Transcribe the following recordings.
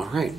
All right.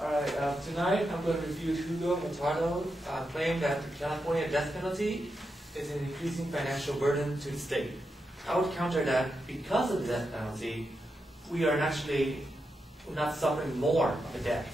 All right, uh, tonight I'm going to review Hugo Machado uh, claim that the California death penalty is an increasing financial burden to the state. I would counter that because of the death penalty, we are actually not suffering more of a debt.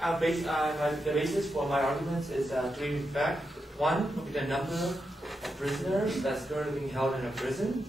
Uh, base, uh, the basis for my arguments is uh, three facts. One would be the number of prisoners that's currently being held in a prison.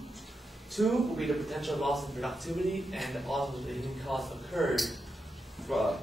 Two will be the potential loss in productivity and also the hidden costs occurred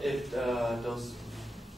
if uh, those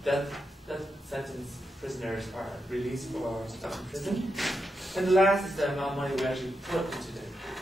death, death sentence prisoners are released or stuck in prison. And the last is the amount of money we actually put into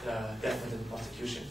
the uh, death sentence prosecution.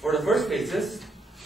For the first basis,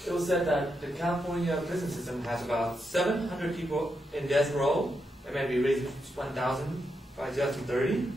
it was said that the California prison system has about 700 people in death row, and maybe raised 1,000 by 2030.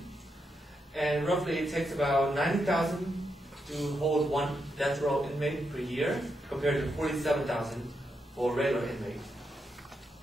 And roughly it takes about 90,000 to hold one death row inmate per year, compared to 47,000 for regular inmates.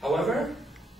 However,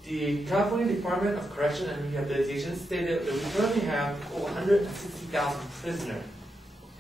the California Department of Correction and Rehabilitation stated that we currently have over 160,000 prisoners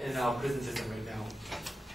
in our prison system right now.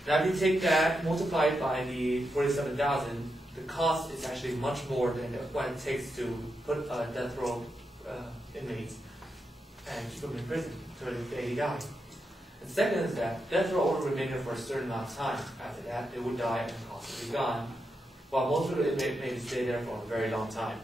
Now, if you take that, multiply it by the 47,000, the cost is actually much more than what it takes to put a death row uh, inmates and keep them in prison until they die. And second is that death row only remain there for a certain amount of time. After that, they would die and the be gone, while most of the inmates may stay there for a very long time.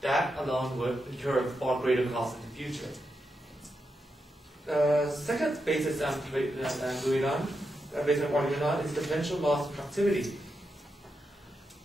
That alone would incur far greater costs in the future. The second basis I'm, I'm doing on uh, based on argument on is the potential loss of productivity.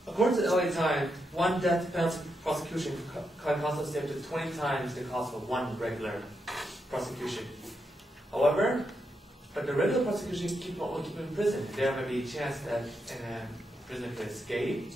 According to the LA Times, one death penalty prosecution can cost us up to 20 times the cost of one regular prosecution. However, but the regular prosecution keep on keep in prison. There may be a chance that a prisoner could escape,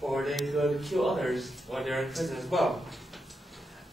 or they could kill others while they're in prison as well.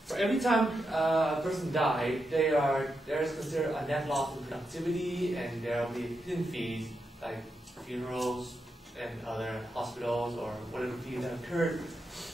For every time uh, a person dies, they are there is considered a net loss in productivity, and there will be hidden fees like funerals and other hospitals or whatever fees that occurred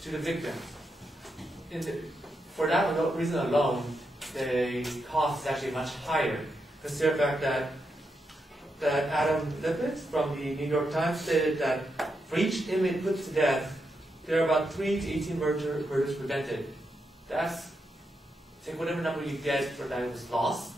to the victim. The, for that reason alone, the cost is actually much higher. Consider the fact that that Adam Liptak from the New York Times stated that for each inmate put to death, there are about 3 to 18 murder, murders prevented. That's, take whatever number you get for that was lost,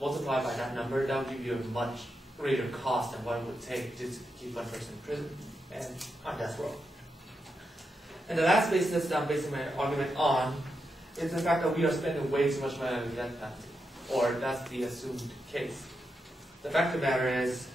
multiply by that number, that will give you a much greater cost than what it would take just to keep one person in prison and on death row. And the last basis that I'm basing my argument on is the fact that we are spending way too much money on the death penalty, or that's the assumed case. The fact of the matter is,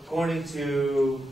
according to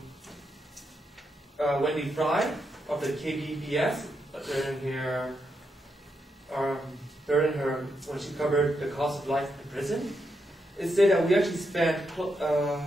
uh, Wendy Fry of the KPBS, during here um, during her when she covered the cost of life in prison, it said that we actually spent uh,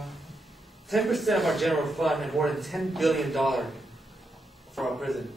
10% of our general fund and more than $10 billion for our prison.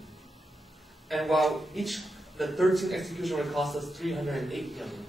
And while each, the 13 execution would cost us 308 million,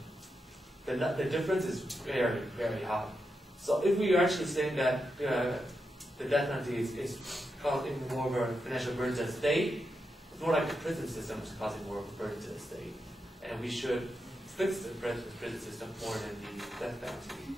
the, the difference is very, very high. So if we are actually saying that uh, the death penalty is, is causing more of a financial burden to the state, it's more like the prison system is causing more of a burden to the state and we should fix the prison, system more than the death penalty.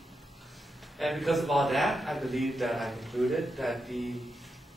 And because of all that, I believe that I concluded that the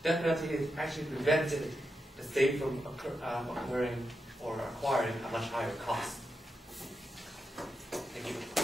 death penalty actually prevented the state from occur, um, occurring or acquiring a much higher cost. Thank you.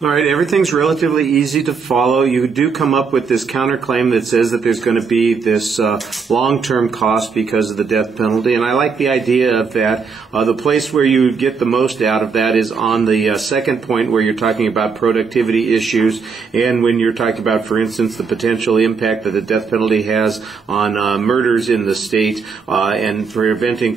All right, everything's relatively easy to follow. You do come up with this counterclaim that says that there's going to be this uh, long-term cost because of the death penalty, and I like the idea of that. Uh, the place where you get the most out of that is on the uh, second point where you're talking about productivity issues, and when you're talking about, for instance, the potential impact that the death penalty has on uh, murders in the state uh, and preventing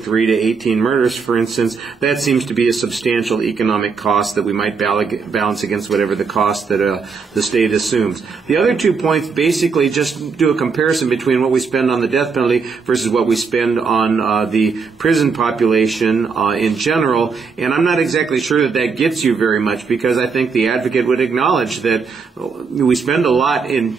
three to 18 murders, for instance, that seems to be a substantial economic cost that we might balance against whatever the cost that uh, the state assumes. The other two points basically just do a comparison between what we spend on the death penalty versus what we spend on uh, the prison population uh, in general. And I'm not exactly sure that that gets you very much because I think the advocate would acknowledge that we spend a lot in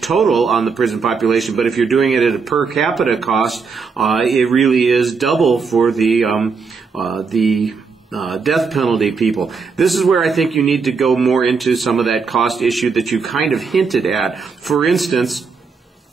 total on the prison population, but if you're doing it at a per capita cost, uh, it really is double for the um, uh, the uh, death penalty people. This is where I think you need to go more into some of that cost issue that you kind of hinted at. For instance,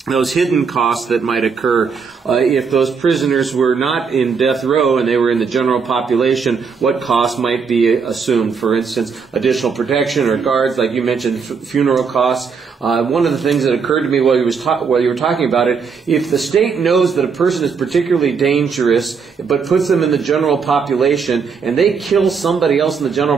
those hidden costs that might occur uh, if those prisoners were not in death row and they were in the general population, what costs might be assumed? For instance, additional protection or guards, like you mentioned, f- funeral costs. Uh, one of the things that occurred to me while you, was ta- while you were talking about it, if the state knows that a person is particularly dangerous, but puts them in the general population, and they kill somebody else in the general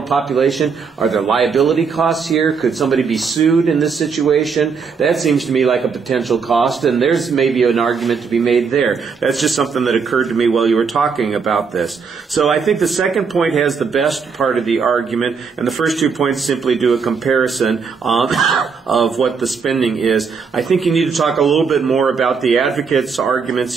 population, are there liability costs here? Could somebody be sued in this situation? That seems to me like a potential cost, and there's maybe an argument to be made there. That's just something that occurred to me while you were talking about this. So I think the second point has the best part of the argument, and the first two points simply do a comparison um, of what the spending is. I think you need to talk a little bit more about the advocates' arguments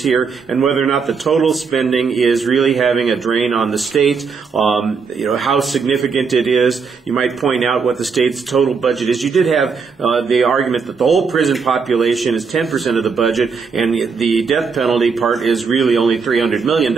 here and whether or not the total spending is really having a drain on the state. Um, you know how significant it is. You might point out what the state's total budget is. You did have uh, the argument that the whole prison population is 10% of the budget, and the death penalty penalty part is really only $300 million,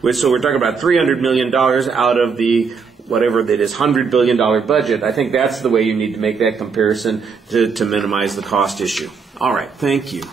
which, so we're talking about $300 million out of the whatever that is $100 billion budget. I think that's the way you need to make that comparison to, to minimize the cost issue. All right, thank you.